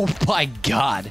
Oh my god.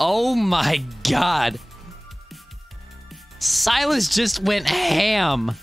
Oh my god. Sylas just went ham.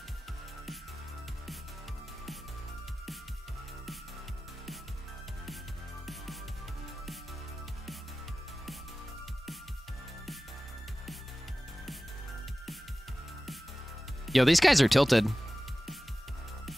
Yo, these guys are tilted.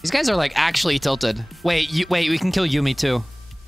These guys are like actually tilted. Wait, you, wait, we can kill Yuumi too.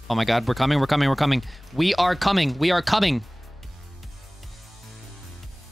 Oh my god, we're coming, we're coming, we're coming. We are coming, we are coming.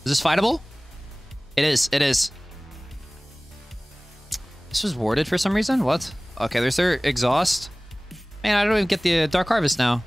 Is this fightable? It is, it is. This was warded for some reason? What? Okay, there's their exhaust. Man, I don't even get the uh, Dark Harvest now.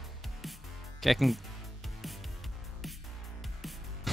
Okay, I can...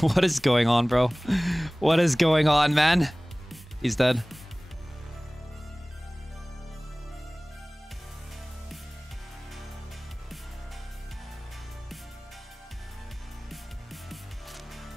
What is going on, bro? What is going on, man? He's dead.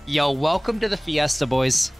Yo, welcome to the Fiesta, boys.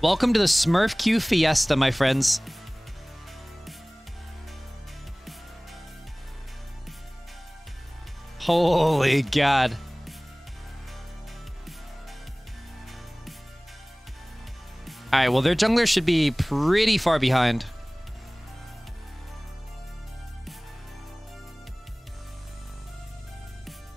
Welcome to the Smurf Q Fiesta, my friends. Holy God. Alright, well, their jungler should be pretty far behind.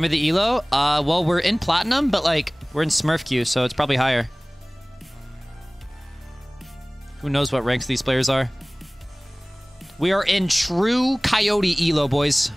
Me the elo? Uh, well, we're in platinum, but like, we're in Smurf queue, so it's probably higher. Who knows what ranks these players are? We are in true Coyote elo, boys.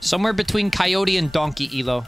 Somewhere between Coyote and Donkey elo.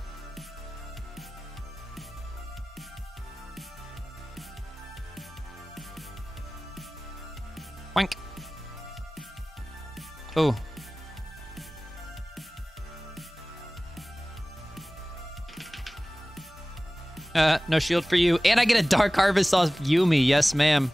No shield for you. And I get a Dark Harvest off Yuumi. Yes, ma'am.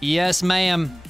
Yes, ma'am.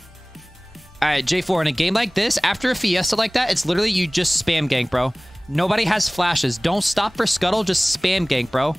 Alright, J4, in a game like this, after a Fiesta like that, it's literally you just spam gank, bro. Nobody has flashes. Don't stop for Scuttle, just spam gank, bro.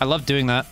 I love doing that.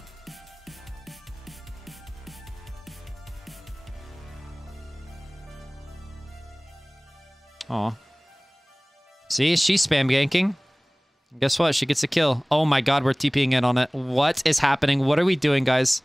Aw. See, she's spam ganking. Guess what? She gets a kill. Oh my god, we're TPing in on it. What is happening? What are we doing, guys?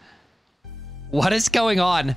What is going on?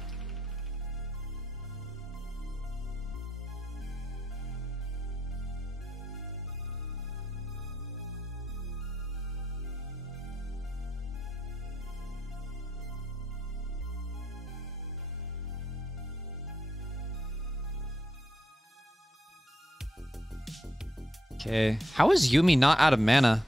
Okay. How is Yuumi not out of mana?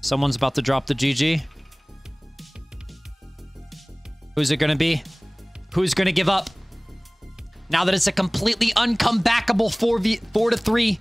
Someone's about to drop the GG. Who's it gonna be? Who's gonna give up? Now that it's a completely uncomebackable 4v 4 to 3.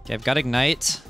Okay, I've got Ignite.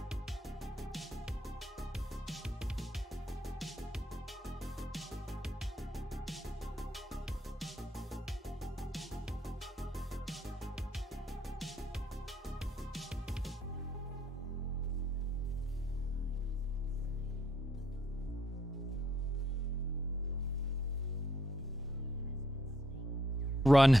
Run.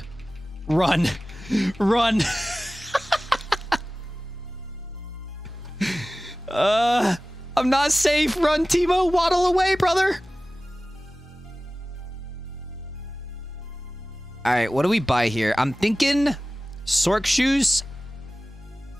Run. Run. uh, I'm not safe. Run, Teemo. Waddle away, brother. All right, what do we buy here? I'm thinking Sorc shoes.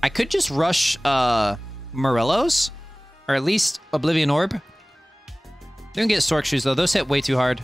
I could just rush uh Morellos, or at least Oblivion Orb. Don't get Sorc shoes though. Those hit way too hard.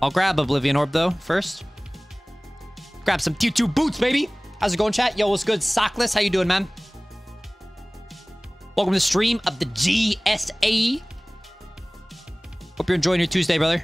I'll grab Oblivion Orb, though, first. Grab some tier 2 boots, baby. How's it going, chat? Yo, what's good? Sockless, how you doing, man? Welcome to the stream of the GSA. Hope you're enjoying your Tuesday, brother.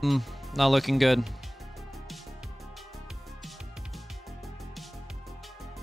Hmm. Not looking good.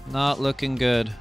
Not looking good.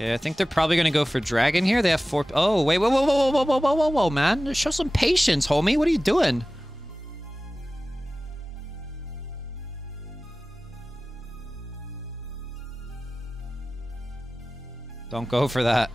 Yeah, I think they're probably gonna go for dragon here. They have four. Oh, wait, whoa, whoa, whoa, whoa, whoa, whoa, whoa, whoa, man! Show some patience, homie. What are you doing? Don't go for that.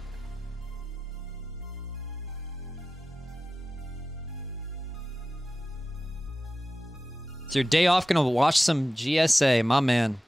Your day off gonna watch some GSA, my man?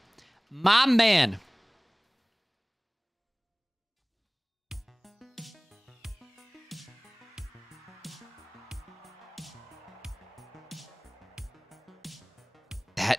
My man.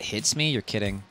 Hits me? You're kidding.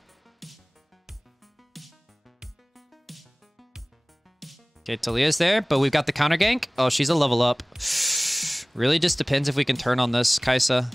Okay, Taliyah's there, but we've got the counter gank. Oh, she's a level up. Really just depends if we can turn on this, Kai'Sa.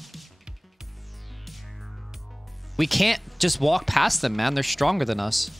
We can't just walk past them, man. They're stronger than us.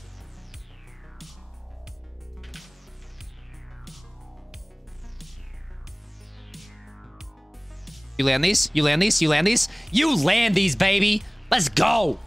You land these? You land these? You land these? You land these, baby! Let's go!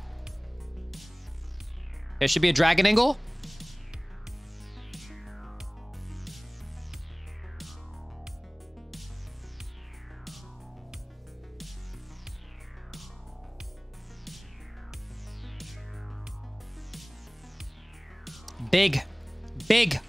There should be a dragon angle. Big. Big. I'm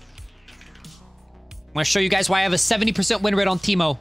going to show you guys why I have a 70% win rate on Teemo.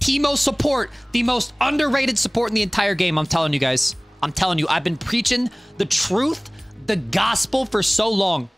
Teemo support. The most underrated support in the entire game. I'm telling you guys. I'm telling you. I've been preaching the truth, the gospel for so long.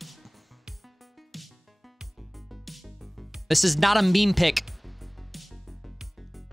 This is not a meme pick.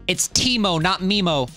It's Teemo, not Mimo.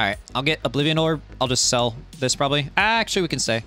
Alright, I'll get Oblivion Orb. I'll just sell this probably. Ah, actually, we can stay.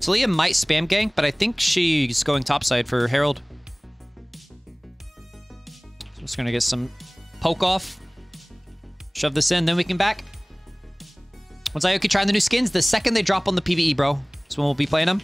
Taliyah might spam gank, but I think she's going topside for Herald. So just gonna get some poke off. Shove this in, then we can back. Once Ioki trying the new skins, the second they drop on the PBE, bro. That's when we'll be playing them.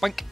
Boink.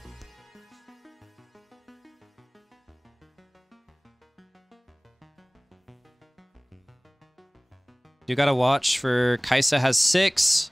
You gotta watch for Kai'Sa has six.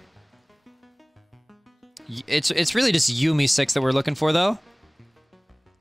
It's it's really just Yuumi six that we're looking for though.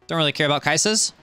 Don't really care about Kai'Sa's.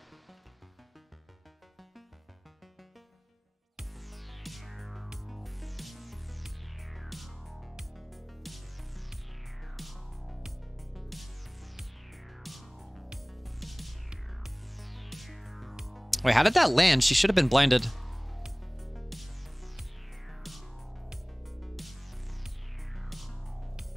Wait, how did that land? She should have been blinded.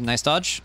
A nice dodge.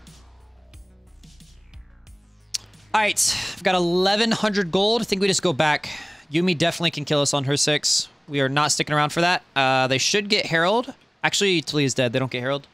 All right, I've got 1,100 gold. I think we just go back. Yuumi definitely can kill us on her six. We are not sticking around for that. Uh, they should get Herald. Actually, Taliyah's dead. They don't get Herald.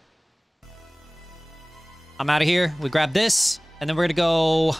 I'm out of here. We grab this, and then we're gonna go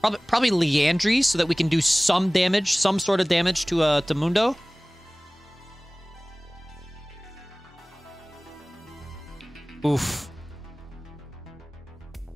probably probably Liandry so that we can do some damage, some sort of damage to uh to Mundo. Oof.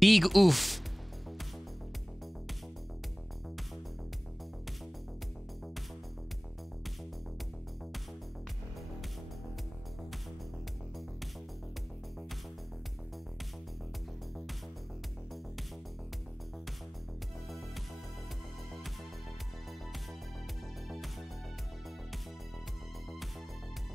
Big oof.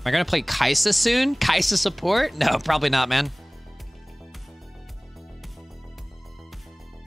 Am I gonna play Kai'Sa soon? Kai'Sa support? No, probably not, man.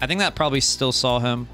I think that probably still saw him.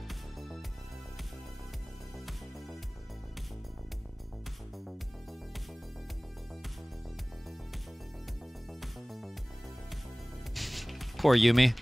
Poor Yuumi.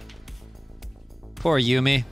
Poor Yuumi.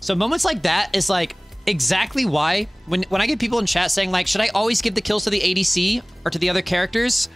So moments like that is like exactly why when when I get people in chat saying like, should I always give the kills to the ADC or to the other characters?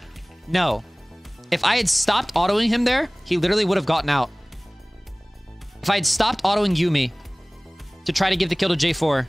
No. If I had stopped autoing him there, he literally would have gotten out. If I had stopped autoing Yuumi to try to give the kill to J4,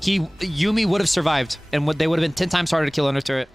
he Yuumi would have survived, and they would have been 10 times harder to kill under turret.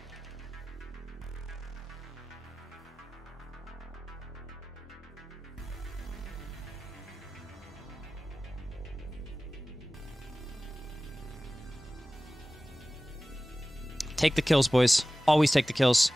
Take the kills, boys. Always take the kills.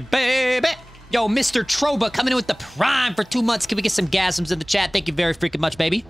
Baby! Yo, Mr. Troba coming in with the prime for two months. Can we get some gasms in the chat? Thank you very freaking much, baby.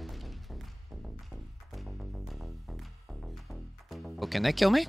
Oh, can they kill me?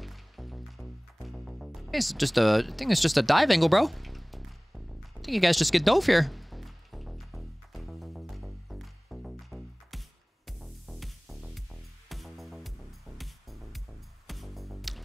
It's just a, I think it's just a dive angle, bro. I think you guys just get dove here.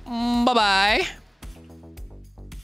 Mm, Bye-bye.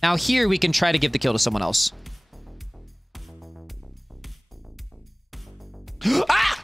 Now here we can try to give the kill to someone else. ah!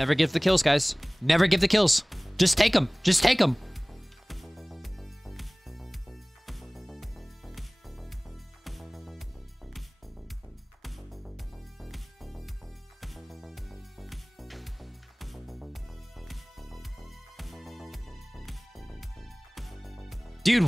Never give the kills, guys. Never give the kills. Just take them. Just take them.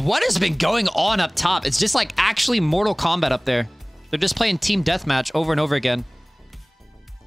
What has been going on up top? It's just like actually Mortal Kombat up there. They're just playing team deathmatch over and over again.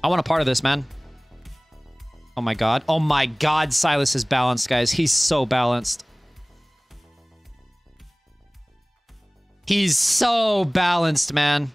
I want a part of this, man. Oh my god. Oh my god, Sylas is balanced, guys. He's so balanced. He's so balanced, man.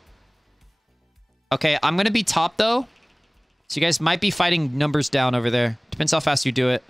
Okay, I'm to be top, though. So you guys might be fighting numbers down over there. Depends how fast you do it.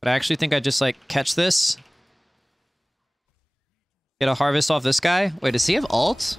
But I actually think I just, like, catch this. Get a harvest off this guy. Wait, does he have ult?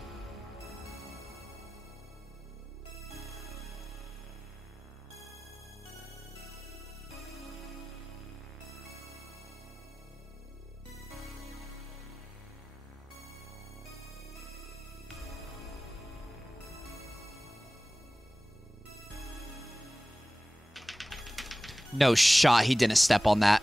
No shot he didn't step on that.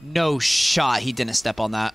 No shot he didn't step on that.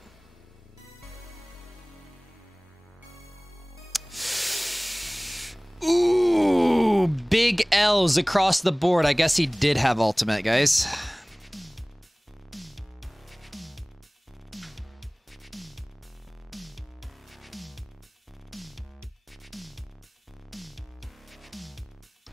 Ooh, big L's across the board. I guess he did have ultimate, guys.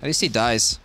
At least he dies.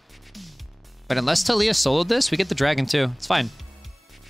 But unless Taliyah soloed this, we get the dragon too. It's fine.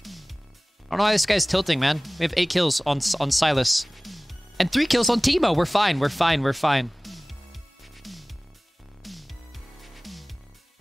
I don't know why this guy's tilting, man. We have eight kills on on Sylas. And three kills on Teemo. We're fine. We're fine. We're fine.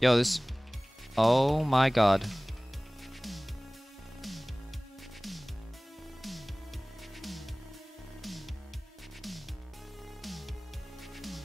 Yo, this... Oh my god.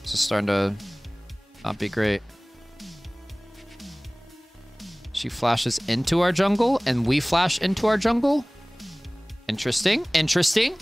This is starting to not be great. She flashes into our jungle, and we flash into our jungle. Interesting. Interesting.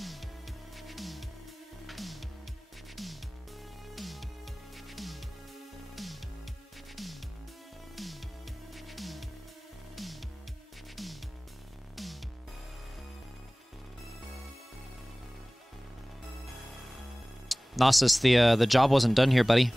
Nasus, the uh, the job wasn't done here, buddy.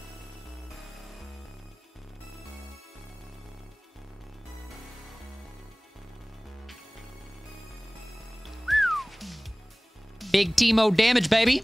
Big Teemo damage, baby.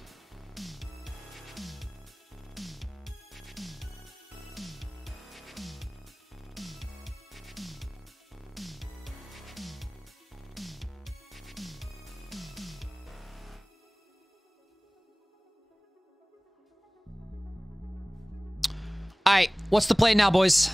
All right, what's the play now, boys?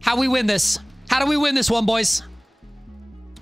How we win this? How do we win this one, boys?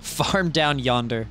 Farm down yonder.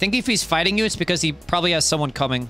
Think if he's fighting you, it's because he probably has someone coming.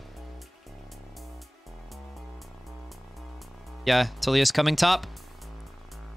Yeah, Taliyah's coming top.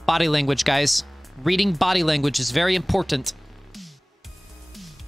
Body language, guys. Reading body language is very important.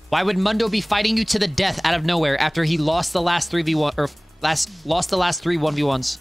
Why would Mundo be fighting you to the death out of nowhere after he lost the last 3v1 or last lost the last three 1v1s?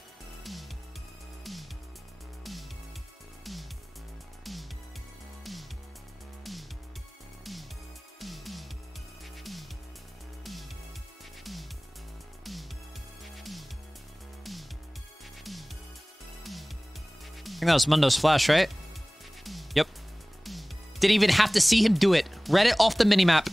Mundo's flash, right? Yep. Didn't even have to see him do it. Read it off the minimap.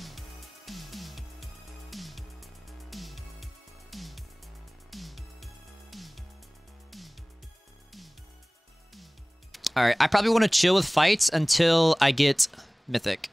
All right, I probably want to chill with fights until I get Mythic.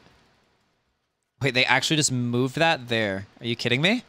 Wait, they actually just moved that there. Are you kidding me?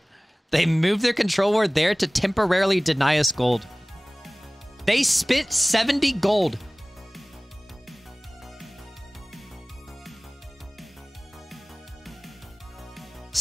They moved their control ward there to temporarily deny us gold. They spent 70 gold.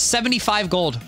Seventy-five gold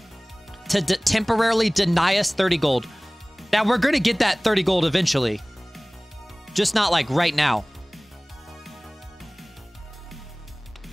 to temporarily deny us 30 gold. Now we're gonna get that 30 gold eventually, just not like right now.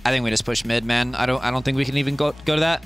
I think we just push mid, man. I don't I don't think we can even go go to that.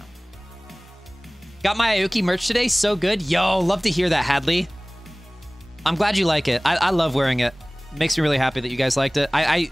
Got my Ioki merch today. So good. Yo, love to hear that, Hadley. I'm glad you like it. I, I love wearing it. it. Makes me really happy that you guys liked it. I, I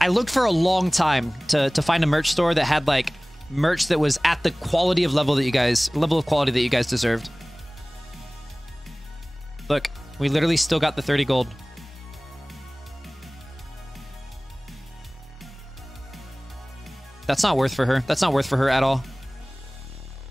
I looked for a long time to to find a merch store that had like merch that was at the quality of level that you guys level of quality that you guys deserved. Look, we literally still got the 30 gold. That's not worth for her. That's not worth for her at all.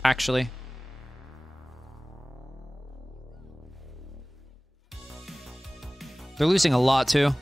Actually. They're losing a lot, too.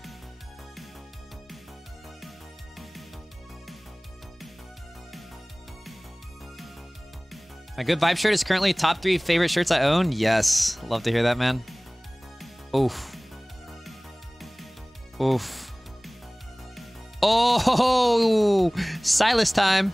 My good vibe shirt is currently top three favorite shirts I own. Yes. Love to hear that, man. Oof. Oof. Oh, Sylas time.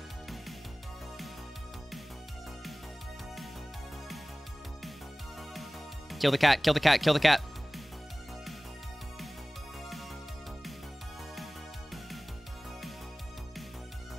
Kill the cat, kill the cat, kill the cat.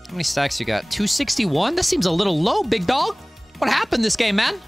How many stacks you got? 261? That seems a little low, big dog. What happened this game, man?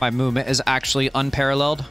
My movement is actually unparalleled.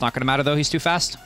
Not going to matter, though. He's too fast.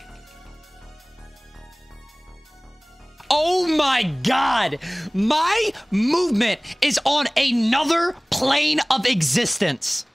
Oh my god! My movement is on another plane of existence.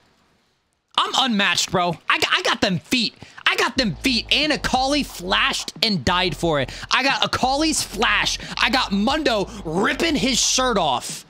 I'm unmatched, bro. I got, I got them feet. I got them feet. And Akali flashed and died for it. I got Akali's flash. I got Mundo ripping his shirt off.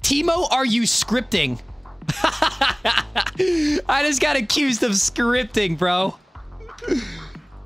Teemo, are you scripting? I just got accused of scripting, bro.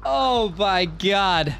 Oh my god.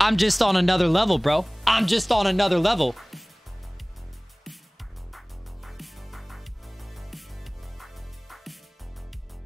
I'm just on another level, bro. I'm just on another level.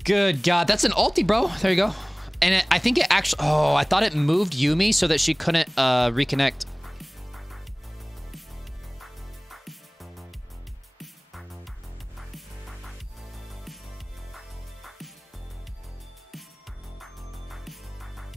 Good god, that's an ulti, bro. There you go. And it, I think it actually... Oh, I thought it moved Yuumi so that she couldn't uh, reconnect.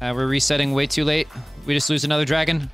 Uh, we're resetting way too late. We just lose another dragon.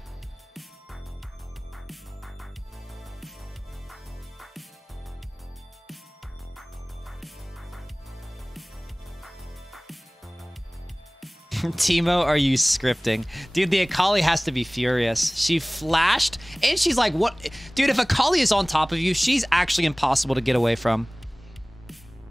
Teemo, are you scripting? Dude, the Akali has to be furious. She flashed, and she's like, what? Dude, if Akali is on top of you, she's actually impossible to get away from.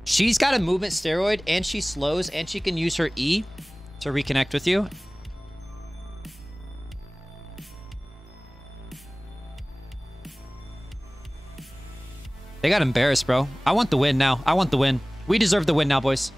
She's got a movement steroid, and she slows, and she can use her E to reconnect with you. They got embarrassed, bro. I want the win now. I want the win. We deserve the win now, boys.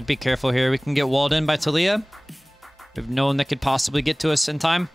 I'd be careful here. We can get walled in by Taliyah. We have no one that could possibly get to us in time.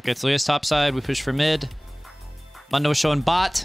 Okay, Taliyah's top side. We push for mid. Mundo showing bot.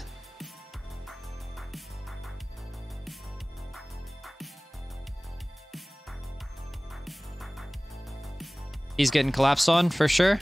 He's getting collapsed on for sure.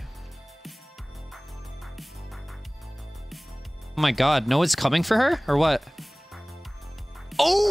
Oh my god, no one's coming for her? Or what?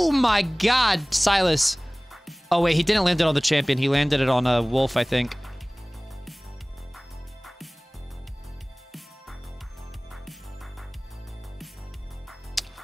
Oh my god, Sylas. Oh wait, he didn't land it on the champion. He landed it on a wolf, I think.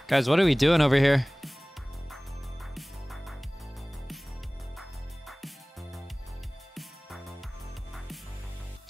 Guys, what are we doing over here?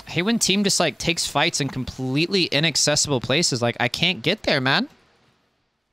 Hey, when team just like takes fights in completely inaccessible places, like I can't get there, man.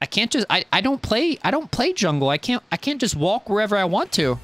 I can't just I, I don't play I don't play jungle. I can't I can't just walk wherever I want to.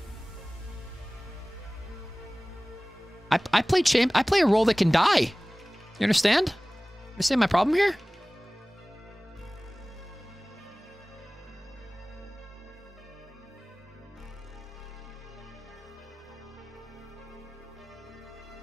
I I play champ I play a role that can die. You understand? Understand my problem here?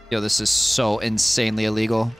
Yo, this is so insanely illegal.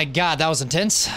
My god, that was intense.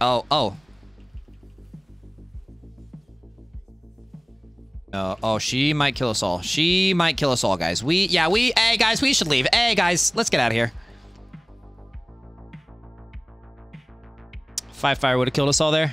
Oh, oh. No, oh, she might kill us all. She might kill us all, guys. We, yeah, we, hey, guys, we should leave. Hey, guys, let's get out of here. Five fire would have killed us all there.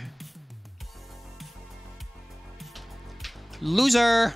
Loser.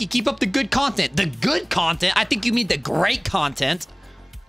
Ioki, keep up the good content. The good content? I think you mean the great content.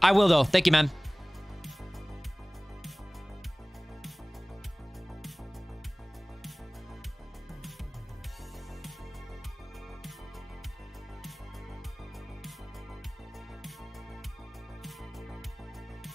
I will, though. Thank you, man.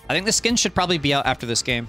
I think the skin should probably be out after this game.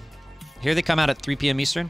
Here they come out at 3 p.m. Eastern.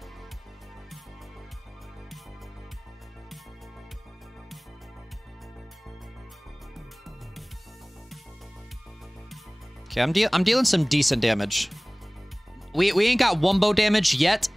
Okay, I'm, de I'm dealing some decent damage. We, we ain't got wombo damage yet,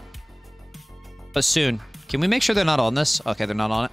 but soon. Can we make sure they're not on this? Okay, they're not on it.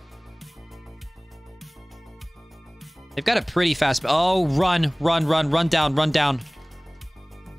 They've got a pretty fast... Oh, run, run, run, run down, run down.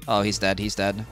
Oh, he's dead. He's dead.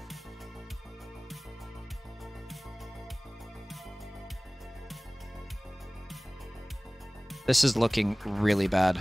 This is looking really bad.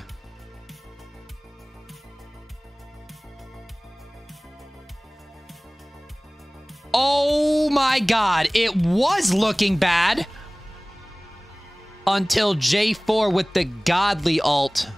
My god, it was looking bad until J4 with the godly alt.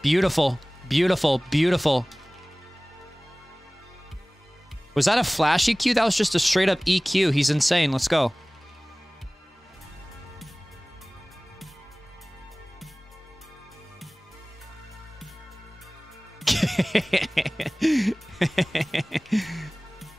Beautiful. Beautiful, beautiful. Was that a flash EQ? That was just a straight up EQ. He's insane. Let's go.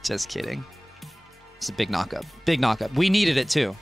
just kidding. It's a big knockup. Big knockup. We needed it too.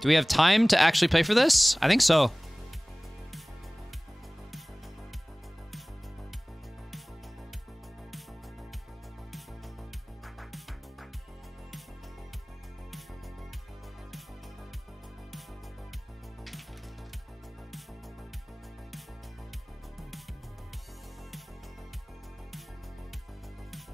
Do we have time to actually play for this? I think so.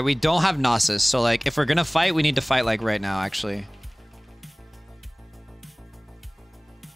Right, we don't have Nasus, so like if we're gonna fight, we need to fight like right now, actually.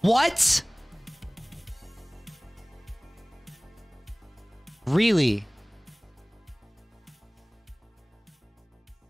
What? Really?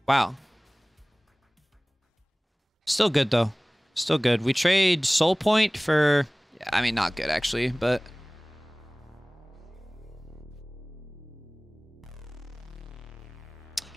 Wow. Still good though. Still good. We trade Soul Point for I mean not good actually, but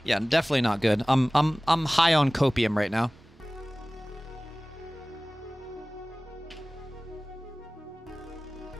Yeah, definitely not good. I'm I'm I'm high on copium right now.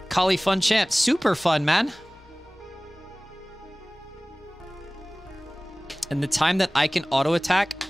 Kali fun champ, super fun, man. And the time that I can auto attack,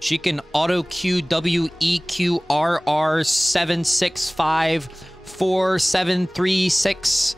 she can auto Q W E Q R R seven six five four seven three six.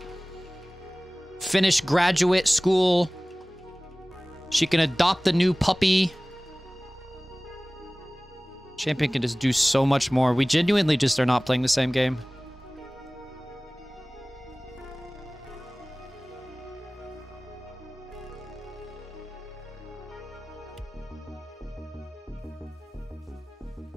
Finish graduate school. She can adopt the new puppy. Champion can just do so much more. We genuinely just are not playing the same game.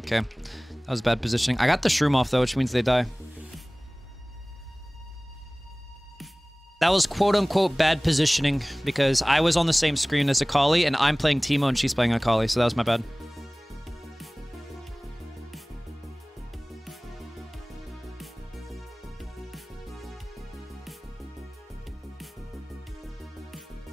Okay. That was bad positioning. I got the shroom off, though, which means they die. That was quote-unquote bad positioning because I was on the same screen as Akali, and I'm playing Teemo and she's playing Akali, so that was my bad.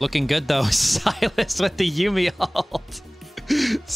Looking good, though. Sylas with the Yuumi ult.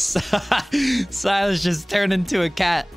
Sylas just turned into a cat.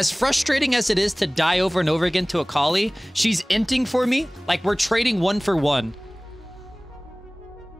As frustrating as it is to die over and over again to Akali, she's inting for me. Like, we're trading one for one.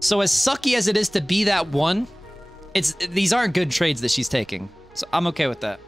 So as sucky as it is to be that one, it's these aren't good trades that she's taking. So I'm okay with that.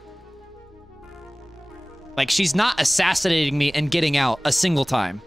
Like, she's not assassinating me and getting out a single time.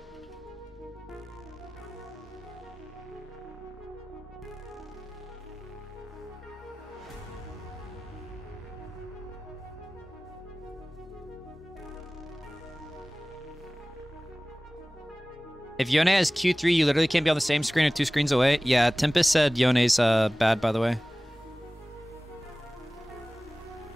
If Yone has Q3, you literally can't be on the same screen or two screens away. Yeah, Tempest said Yone's uh, bad, by the way.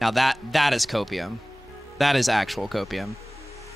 Now that that is copium. That is actual copium.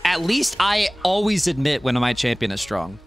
At least I always admit when my champion is strong.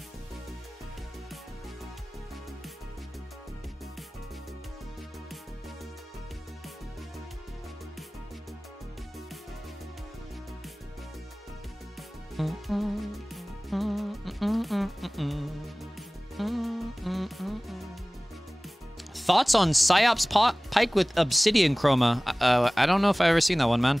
Thoughts on Psyops Pyke with Obsidian Chroma? Uh, I don't know if I've ever seen that one, man.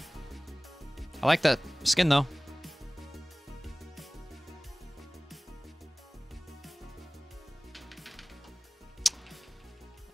I like that skin, though.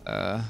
Uh,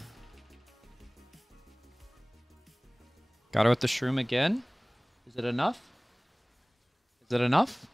got her with the shroom again. Is it enough? Is it enough?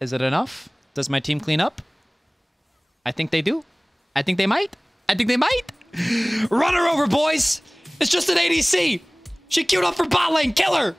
Is it enough? Does my team clean up? I think they do. I think they might. I think they might. Run her over, boys. It's just an ADC. She queued up for bot lane. Kill her.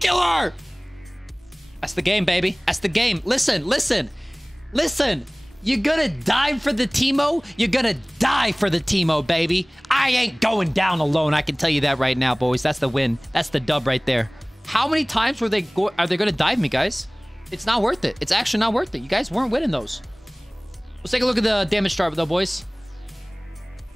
Kill her. That's the game, baby. That's the game. Listen, listen, listen. You're gonna die for the Teemo. You're gonna die for the Teemo, baby. I ain't going down alone. I can tell you that right now, boys. That's the win. That's the dub right there. How many times were they go are they gonna dive me, guys? It's not worth it. It's actually not worth it. You guys weren't winning those. Let's take a look at the damage chart, though, boys.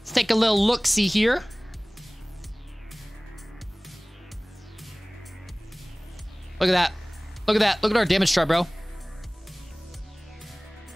Let's take a little look-see here. Look at that. Look at that. Look at our damage chart, bro.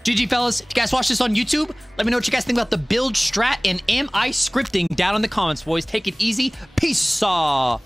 GG, fellas. If you guys watch this on YouTube, let me know what you guys think about the build strat and am I scripting down in the comments, boys. Take it easy. Peace. -saw.